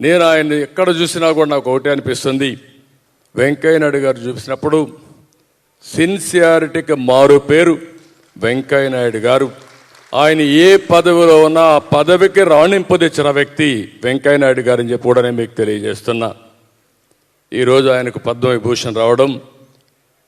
నేను ఆయన్ని ఎక్కడ చూసినా కూడా నాకు ఒకటే అనిపిస్తుంది. వెంకయ్య నాయుడు గారు చూసినప్పుడు సిన్సియారిటీకి మారు పేరు వెంకయ్య నాయుడు గారు. ఆయన ఏ పదవిలో ఉన్నా ఆ పదవికి రాణింపు తెచ్చిన వ్యక్తి వెంకయ్య నాయుడు గారని చెప్పి కూడా నేను మీకు తెలియజేస్తున్నా. ఈరోజు ఆయనకు పద్మవిభూషణ్ రావడం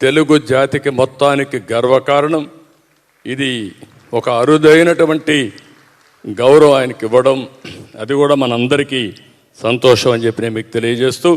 తెలుగు జాతికి మొత్తానికి గర్వకారణం. ఇది ఒక అరుదైనటువంటి గౌరవం ఆయనకి ఇవ్వడం. అది కూడా మనందరికీ సంతోషం అని చెప్పి నేను మీకు తెలియజేస్తూ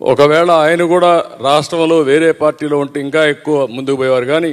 ఒకవేళ ఆయన కూడా రాష్ట్రంలో వేరే పార్టీలో ఉంటే ఇంకా ఎక్కువ ముందుకు పోయేవారు కానీ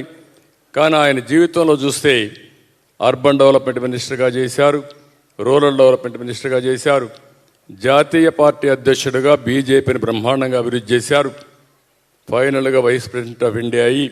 కానీ ఆయన జీవితంలో చూస్తే అర్బన్ డెవలప్మెంట్ మినిస్టర్గా చేశారు రూరల్ డెవలప్మెంట్ మినిస్టర్గా చేశారు జాతీయ పార్టీ అధ్యక్షుడిగా బీజేపీని బ్రహ్మాండంగా అభివృద్ధి చేశారు ఫైనల్గా వైస్ ప్రెసిడెంట్ ఆఫ్ ఇండియా అయ్యి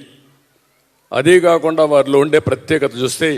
అదే కాకుండా వారిలో ఉండే ప్రత్యేకత చూస్తే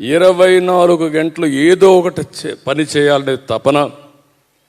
ఇరవై నాలుగు గంటలు ఏదో ఒకటి చే- పని చేయాలనే తపన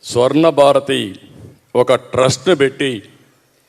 స్వర్ణ భారతి ఒక ట్రస్ట్ పెట్టి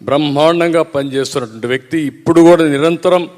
బ్రహ్మాండంగా పనిచేస్తున్నటువంటి వ్యక్తి ఇప్పుడు కూడా నిరంతరం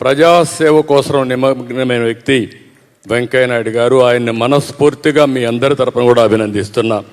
ప్రజాసేవ కోసం నిమగ్నమైన వ్యక్తి వెంకయ్య నాయుడు గారు. ఆయన్ని మనస్ఫూర్తిగా మీ అందరి తరపున కూడా అభినందిస్తున్నా.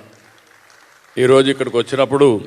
ఈరోజు ఇక్కడికి వచ్చినప్పుడు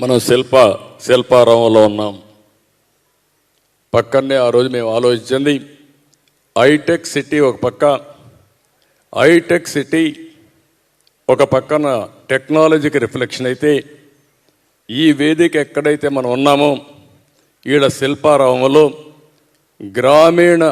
మనం శిల్ప శిల్పారామంలో ఉన్నాం. పక్కనే ఆ రోజు మేము ఆలోచించింది హైటెక్ సిటీ ఒక పక్క హైటెక్ సిటీ ఒక పక్కన టెక్నాలజీకి రిఫ్లెక్షన్ అయితే ఈ వేదిక ఎక్కడైతే మనం ఉన్నామో ఈడ శిల్పారామంలో గ్రామీణ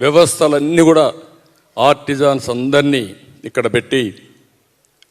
వ్యవస్థలన్నీ కూడా ఆర్టిజాన్స్ అందరినీ ఇక్కడ పెట్టి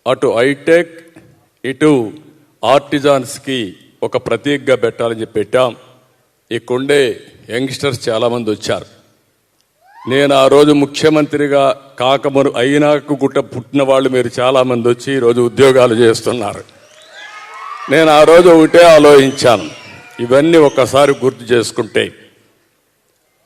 అటు హైటెక్ ఇటు ఆర్టిజాన్స్కి ఒక ప్రతీకగా పెట్టాలని చెప్పి పెట్టాం. ఇక్కడుండే యంగ్స్టర్స్ చాలామంది వచ్చారు. నేను ఆ రోజు ముఖ్యమంత్రిగా కాకమరు అయినాకు గుట్ట పుట్టిన వాళ్ళు మీరు చాలామంది వచ్చి ఈరోజు ఉద్యోగాలు చేస్తున్నారు. నేను ఆ రోజు ఒకటే ఆలోచించాను. ఇవన్నీ ఒక్కసారి గుర్తు చేసుకుంటే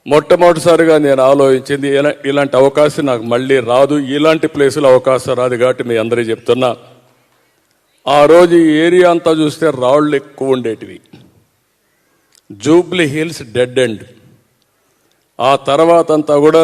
మొట్టమొదటిసారిగా నేను ఆలోచించింది ఇలాంటి అవకాశం నాకు మళ్ళీ రాదు. ఇలాంటి ప్లేసులో అవకాశం రాదు కాబట్టి మీ అందరూ చెప్తున్నా. ఆ రోజు ఏరియా అంతా చూస్తే రాళ్ళు ఎక్కువ ఉండేటివి. జూబ్లీ హిల్స్ డెడ్ అండ్ ఆ తర్వాత అంతా కూడా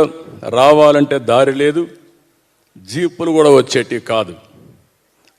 రావాలంటే దారి లేదు జీపులు కూడా వచ్చేటివి కాదు.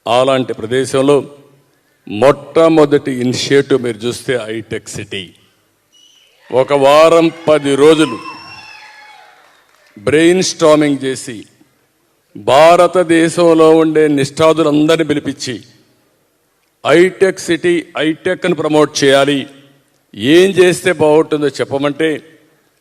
అలాంటి ప్రదేశంలో మొట్టమొదటి ఇనిషియేటివ్ మీరు చూస్తే హైటెక్ సిటీ. ఒక వారం పది రోజులు బ్రెయిన్ స్టామింగ్ చేసి భారతదేశంలో ఉండే నిష్ఠాదులందరినీ పిలిపించి హైటెక్ సిటీ ఐటెక్ను ప్రమోట్ చేయాలి. ఏం చేస్తే బాగుంటుందో చెప్పమంటే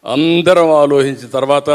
అందరం ఆలోచించిన తర్వాత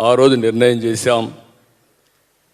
ఆ రోజు నిర్ణయం చేశాం.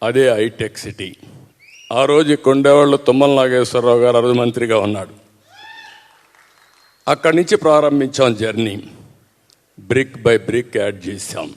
అదే హైటెక్ సిటీ. ఆ రోజు కొండేవాళ్ళు తుమ్మల నాగేశ్వరరావు గారు ఆ మంత్రిగా ఉన్నాడు. అక్కడి నుంచి ప్రారంభించాం journey. Brick by brick add చేశాం.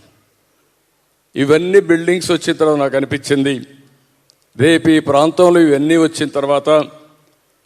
ఇవన్నీ బిల్డింగ్స్ వచ్చిన తర్వాత నాకు అనిపించింది రేపు ఈ ప్రాంతంలో ఇవన్నీ వచ్చిన తర్వాత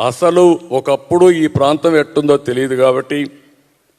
అసలు ఒకప్పుడు ఈ ప్రాంతం ఎట్టుందో తెలియదు కాబట్టి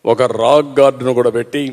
ఒక రాక్ గార్డును కూడా పెట్టి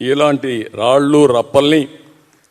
ఇలాంటి రాళ్ళు రప్పల్ని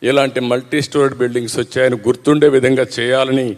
ఇలాంటి మల్టీ స్టోరీ బిల్డింగ్స్ వచ్చాయని గుర్తుండే విధంగా చేయాలని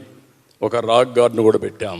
ఒక రాక్ గార్డును కూడా పెట్టాం.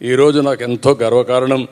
ఈరోజు నాకు ఎంతో గర్వకారణం.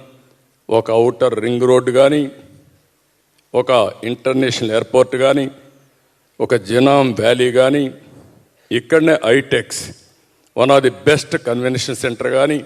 ఒక అవుటర్ రింగ్ రోడ్డు కానీ ఒక ఇంటర్నేషనల్ ఎయిర్పోర్ట్ కానీ ఒక జనాం వ్యాలీ కానీ ఇక్కడనే HITEX one of the best convention centre కానీ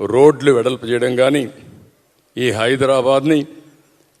రోడ్లు వెడల్పు చేయడం కానీ ఈ హైదరాబాద్ని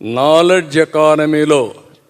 నాలెడ్జ్ ఎకానమీలో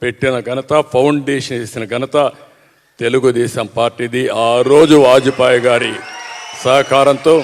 పెట్టిన ఘనత ఫౌండేషన్ చేసిన ఘనత తెలుగుదేశం పార్టీది. ఆ రోజు వాజ్పేయి గారి సహకారంతో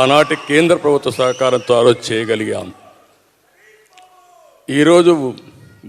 ఆనాటి కేంద్ర ప్రభుత్వ సహకారంతో ఆ రోజు చేయగలిగాం. ఈరోజు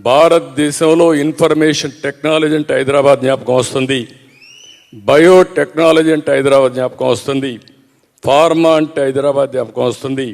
భారతదేశంలో ఇన్ఫర్మేషన్ టెక్నాలజీ అంటే హైదరాబాద్ జ్ఞాపకం వస్తుంది. బయోటెక్నాలజీ అంటే హైదరాబాద్ జ్ఞాపకం వస్తుంది. ఫార్మా అంటే హైదరాబాద్ జ్ఞాపకం వస్తుంది.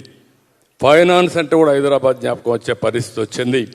ఫైనాన్స్ అంటే కూడా హైదరాబాద్ జ్ఞాపకం వచ్చే పరిస్థితి వచ్చింది.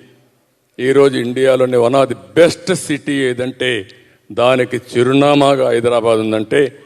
ఈరోజు ఇండియాలోని one of the best city ఏదంటే దానికి చిరునామాగా హైదరాబాద్ ఉందంటే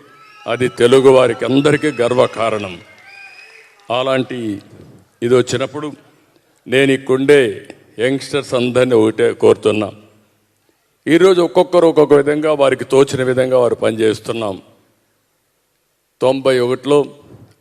అది తెలుగు వారికి అందరికీ గర్వకారణం. అలాంటి ఇది వచ్చినప్పుడు నేను ఇక్కడుండే యంగ్స్టర్స్ అందరినీ ఒకటే కోరుతున్నా. ఈరోజు ఒక్కొక్కరు ఒక్కొక్క విధంగా వారికి తోచిన విధంగా వారు పనిచేస్తున్నాం. తొంభై ఒకటిలో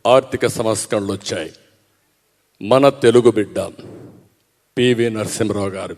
ఆర్థిక సంస్కరణలు వచ్చాయి. మన తెలుగు బిడ్డ పివి నరసింహరావు గారు.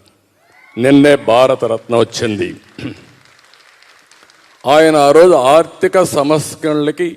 నిన్నే భారతరత్న వచ్చింది. ఆయన ఆ రోజు ఆర్థిక సంస్కరణలకి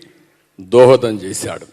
దోహదం చేశాడు.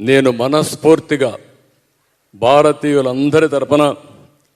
నేను మనస్ఫూర్తిగా భారతీయులందరి తరపున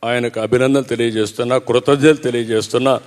ఆయనకు అభినందనలు తెలియజేస్తున్నా కృతజ్ఞతలు తెలియజేస్తున్నా.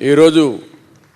ఈరోజు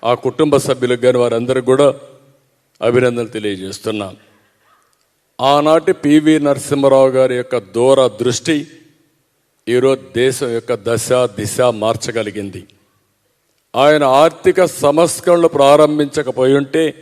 ఆ కుటుంబ సభ్యులకు కానీ వారందరికీ కూడా అభినందనలు తెలియజేస్తున్నా. ఆనాటి పివి నరసింహరావు గారి యొక్క దూర దృష్టి ఈరోజు దేశం యొక్క దశ దిశ మార్చగలిగింది. ఆయన ఆర్థిక సంస్కరణలు ప్రారంభించకపోయి ఉంటే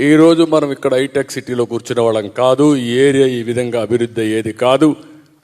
ఈరోజు మనం ఇక్కడ హైటెక్ సిటీలో కూర్చునే వాళ్ళం కాదు. ఈ ఏరియా ఈ విధంగా అభివృద్ధి అయ్యేది కాదు.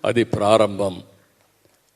అది ప్రారంభం.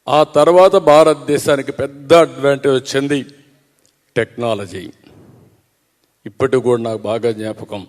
ఆ తర్వాత భారతదేశానికి పెద్ద అడ్వాంటేజ్ వచ్చింది టెక్నాలజీ ఇప్పటికి కూడా నాకు బాగా జ్ఞాపకం.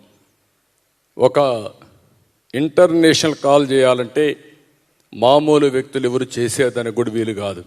ఒక ఇంటర్నేషనల్ కాల్ చేయాలంటే మామూలు వ్యక్తులు ఎవరు చేసేదని కూడా వీలు కాదు.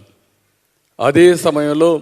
అదే సమయంలో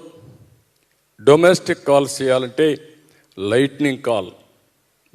డొమెస్టిక్ కాల్స్ చేయాలంటే లైట్నింగ్ కాల్.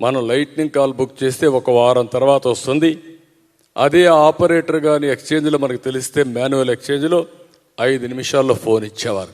మనం లైట్నింగ్ కాల్ బుక్ చేస్తే ఒక వారం తర్వాత వస్తుంది. అదే ఆపరేటర్ కానీ ఎక్స్చేంజ్లో మనకు తెలిస్తే మాన్యువల్ ఎక్స్చేంజ్లో ఐదు నిమిషాల్లో ఫోన్ ఇచ్చేవారు.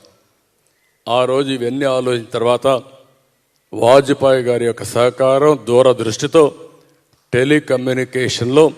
ఆ రోజు ఇవన్నీ ఆలోచించిన తర్వాత వాజ్పేయి గారి యొక్క సహకారం దూరదృష్టితో టెలికమ్యూనికేషన్లో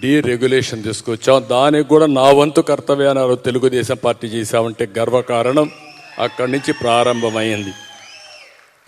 డీరెగ్యులేషన్ తీసుకొచ్చాం. దానికి కూడా నా వంతు కర్తవ్యాన్ని తెలుగుదేశం పార్టీ చేశామంటే గర్వకారణం అక్కడి నుంచి ప్రారంభమైంది.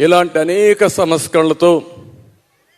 ఇలాంటి అనేక సంస్కరణలతో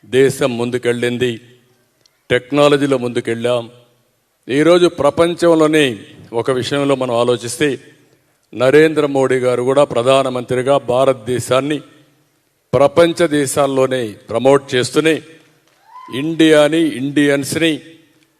దేశం ముందుకెళ్ళింది. టెక్నాలజీలో ముందుకెళ్ళాం. ఈరోజు ప్రపంచంలోనే ఒక విషయంలో మనం ఆలోచిస్తే నరేంద్ర మోడీ గారు కూడా ప్రధానమంత్రిగా భారతదేశాన్ని ప్రపంచ దేశాల్లోనే ప్రమోట్ చేస్తూనే ఇండియాని ఇండియన్స్ని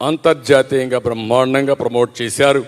అంతర్జాతీయంగా బ్రహ్మాండంగా ప్రమోట్ చేశారు.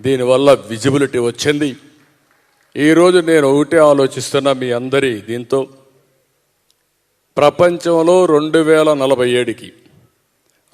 దీనివల్ల విజిబిలిటీ వచ్చింది. ఈరోజు నేను ఒకటే ఆలోచిస్తున్న మీ అందరి దీంతో. ప్రపంచంలో రెండు వేల నలభై ఏడుకి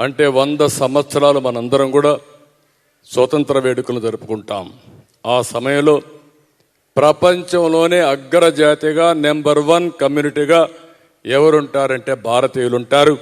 అంటే వంద సంవత్సరాలు మనందరం కూడా స్వతంత్ర వేడుకలు జరుపుకుంటాం. ఆ సమయంలో ప్రపంచంలోనే అగ్రజాతిగా నెంబర్ వన్ కమ్యూనిటీగా ఎవరుంటారంటే భారతీయులు ఉంటారు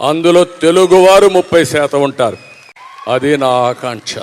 అందులో తెలుగువారు ముప్పై శాతం ఉంటారు. అది నా ఆకాంక్ష.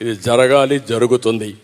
ఇది జరగాలి జరుగుతుంది.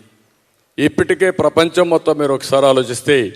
ఇప్పటికే ప్రపంచం మొత్తం మీరు ఒకసారి ఆలోచిస్తే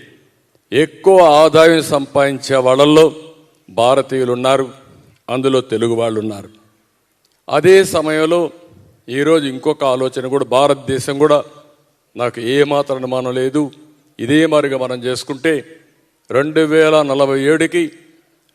ఎక్కువ ఆదాయం సంపాదించే వాళ్ళల్లో భారతీయులు ఉన్నారు అందులో తెలుగు వాళ్ళు ఉన్నారు అదే సమయంలో ఈరోజు ఇంకొక ఆలోచన కూడా భారతదేశం కూడా నాకు ఏమాత్రం అనుమానం లేదు. ఇదే మరిగా మనం చేసుకుంటే రెండు వేల నలభై ఏడుకి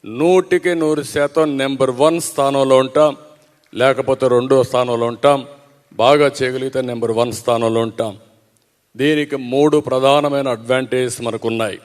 నూటికి నూరు శాతం నెంబర్ వన్ స్థానంలో ఉంటాం. లేకపోతే రెండో స్థానంలో ఉంటాం. బాగా చేయగలిగితే నెంబర్ వన్ స్థానంలో ఉంటాం. దీనికి మూడు ప్రధానమైన అడ్వాంటేజెస్ మనకున్నాయి.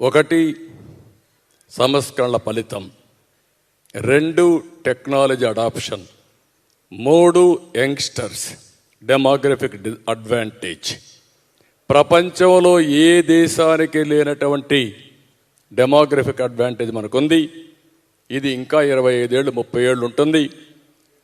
ఒకటి సంస్కరణల ఫలితం. రెండు టెక్నాలజీ అడాప్షన్. మూడు యంగ్స్టర్స్. Demographic advantage. ప్రపంచంలో ఏ దేశానికి లేనటువంటి డెమోగ్రఫిక్ అడ్వాంటేజ్ మనకుంది. ఇది ఇంకా ఇరవై ఐదేళ్ళు ముప్పై ఏళ్ళు ఉంటుంది.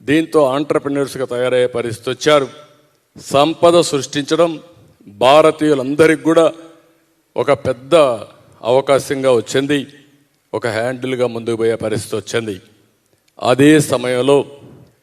దీంతో ఆంటర్ప్రినర్స్గా తయారయ్యే పరిస్థితి వచ్చారు. సంపద సృష్టించడం భారతీయులందరికీ కూడా ఒక పెద్ద అవకాశంగా వచ్చింది. ఒక హ్యాండిల్గా ముందుకు పోయే పరిస్థితి వచ్చింది. అదే సమయంలో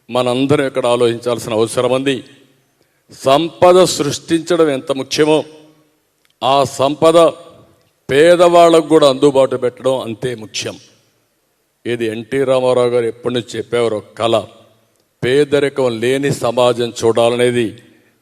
మనందరం ఇక్కడ ఆలోచించాల్సిన అవసరం ఉంది. సంపద సృష్టించడం ఎంత ముఖ్యమో ఆ సంపద పేదవాళ్ళకు కూడా అందుబాటు పెట్టడం అంతే ముఖ్యం. ఇది ఎన్టీ రామారావు గారు ఎప్పటి నుంచి చెప్పేవారు ఒక కళ. పేదరికం లేని సమాజం చూడాలనేది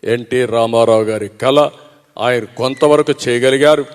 ఎన్టీ రామారావు గారి కళ. ఆయన కొంతవరకు చేయగలిగారు.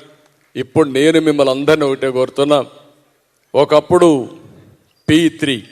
ఇప్పుడు నేను మిమ్మల్ని అందరిని ఒకటే కోరుతున్నా. ఒకప్పుడు పి త్రీ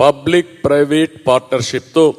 పబ్లిక్ ప్రైవేట్ పార్ట్నర్షిప్తో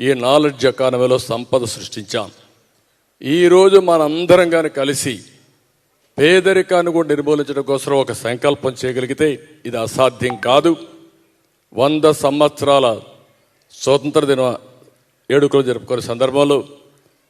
ఈ నాలెడ్జ్ ఎకానమీలో సంపద సృష్టించాం. ఈరోజు మనందరం కానీ కలిసి పేదరికాన్ని కూడా నిర్మూలించడం కోసం ఒక సంకల్పం చేయగలిగితే ఇది అసాధ్యం కాదు. వంద సంవత్సరాల స్వతంత్ర దిన ఏడుకలు జరుపుకునే సందర్భంలో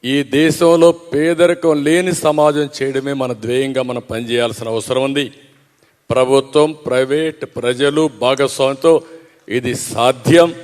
ఈ దేశంలో పేదరికం లేని సమాజం చేయడమే మన ధ్యేయంగా మనం పనిచేయాల్సిన అవసరం ఉంది. ప్రభుత్వం ప్రైవేట్ ప్రజలు భాగస్వామ్యంతో ఇది సాధ్యం.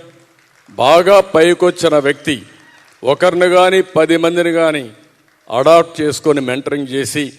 బాగా పైకొచ్చిన వ్యక్తి ఒకరిని కానీ పది మందిని కానీ అడాప్ట్ చేసుకొని మెంటరింగ్ చేసి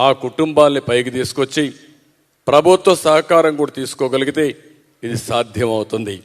ఆ కుటుంబాల్ని పైకి తీసుకొచ్చి ప్రభుత్వ సహకారం కూడా తీసుకోగలిగితే ఇది సాధ్యమవుతుంది.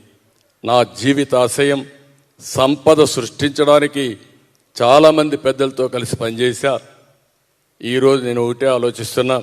నా జీవితాశయం సంపద సృష్టించడానికి చాలామంది పెద్దలతో కలిసి పనిచేశా. ఈరోజు నేను ఒకటే ఆలోచిస్తున్నా.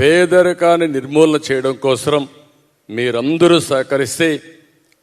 పేదరికాన్ని నిర్మూలన చేయడం కోసం మీరందరూ సహకరిస్తే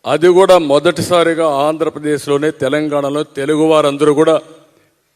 అది కూడా మొదటిసారిగా ఆంధ్రప్రదేశ్లోనే తెలంగాణలో తెలుగు వారందరూ కూడా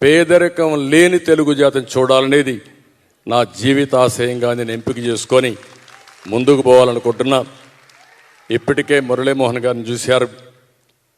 పేదరికం లేని తెలుగు జాతిని చూడాలనేది నా జీవితాశయంగా నేను ఎంపిక చేసుకొని ముందుకు పోవాలనుకుంటున్నా. ఇప్పటికే మురళీమోహన్ గారిని చూశారు.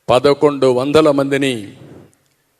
పదకొండు వందల మందిని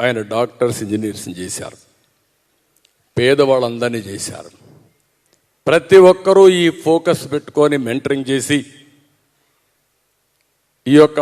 ఆయన డాక్టర్స్ ఇంజనీర్స్ చేశారు. పేదవాళ్ళందరినీ చేశారు. ప్రతి ఒక్కరూ ఈ ఫోకస్ పెట్టుకొని మెంటరింగ్ చేసి ఈ యొక్క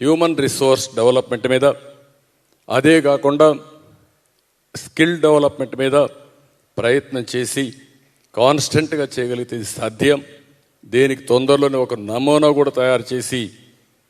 హ్యూమన్ రిసోర్స్ డెవలప్మెంట్ మీద అదే కాకుండా స్కిల్ డెవలప్మెంట్ మీద ప్రయత్నం చేసి కాన్స్టెంట్గా చేయగలిగితే ఇది సాధ్యం. దీనికి తొందరలోనే ఒక నమూనా కూడా తయారు చేసి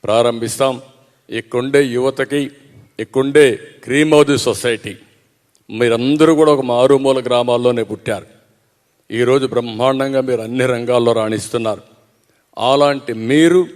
ప్రారంభిస్తాం. ఇక్కడుండే యువతకి ఇక్కడుండే క్రీమౌది సొసైటీ మీరందరూ కూడా ఒక మారుమూల గ్రామాల్లోనే పుట్టారు. ఈరోజు బ్రహ్మాండంగా మీరు అన్ని రంగాల్లో రాణిస్తున్నారు. అలాంటి మీరు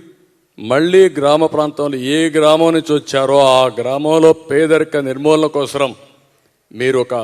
మళ్ళీ గ్రామ ప్రాంతంలో ఏ గ్రామం నుంచి వచ్చారో ఆ గ్రామంలో పేదరిక నిర్మూలన కోసం మీరు ఒక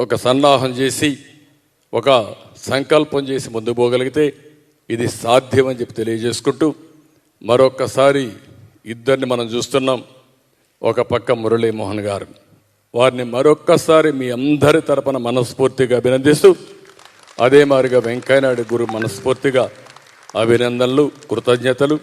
ఒక సన్నాహం చేసి ఒక సంకల్పం చేసి ముందు పోగలిగితే ఇది సాధ్యమని చెప్పి తెలియజేసుకుంటూ మరొక్కసారి ఇద్దరిని మనం చూస్తున్నాం. ఒక పక్క మురళీమోహన్ గారు. వారిని మరొక్కసారి మీ అందరి తరపున మనస్ఫూర్తిగా అభినందిస్తూ అదే మారిగా వెంకయ్యనాయుడు గురు మనస్ఫూర్తిగా అభినందనలు కృతజ్ఞతలు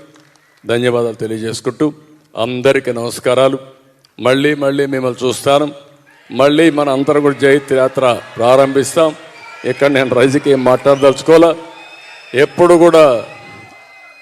ధన్యవాదాలు తెలియజేసుకుంటూ అందరికీ నమస్కారాలు. మళ్ళీ మళ్ళీ మిమ్మల్ని చూస్తాను. మళ్ళీ మన అంతర్గుడి జయంతి యాత్ర ప్రారంభిస్తాం. ఇక్కడ నేను రాజకీయం మాట్లాడదలుచుకోవాలా? ఎప్పుడు కూడా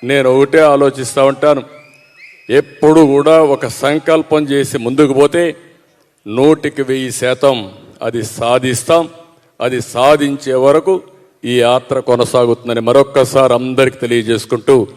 నేను ఒకటే ఆలోచిస్తూ ఉంటాను. ఎప్పుడు కూడా ఒక సంకల్పం చేసి ముందుకు పోతే నూటికి వెయ్యి శాతం అది సాధిస్తాం. అది సాధించే వరకు ఈ యాత్ర కొనసాగుతుందని మరొక్కసారి అందరికి తెలియజేసుకుంటూ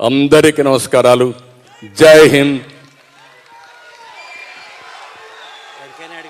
అందరికీ నమస్కారాలు. జై Hind.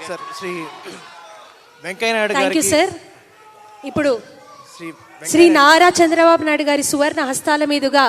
Sir Shri Venkaiah Naidu thank you sir ఇప్పుడు శ్రీ శ్రీ నారా చంద్రబాబు నాయుడు గారి సువర్ణ హస్తాల మీదుగా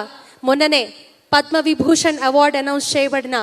మొన్ననే పద్మ విభూషణ్ అవార్డు అనౌన్స్ చేయబడిన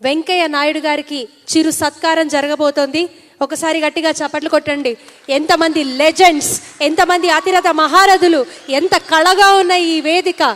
వెంకయ్య నాయుడు గారికి చిరు సత్కారం జరగబోతోంది. ఒకసారి గట్టిగా చప్పట్లు కొట్టండి. ఎంతమంది లెజెండ్స్ ఎంతమంది అతిరథ మహారథులు ఎంత కళగా ఉన్న ఈ వేదిక.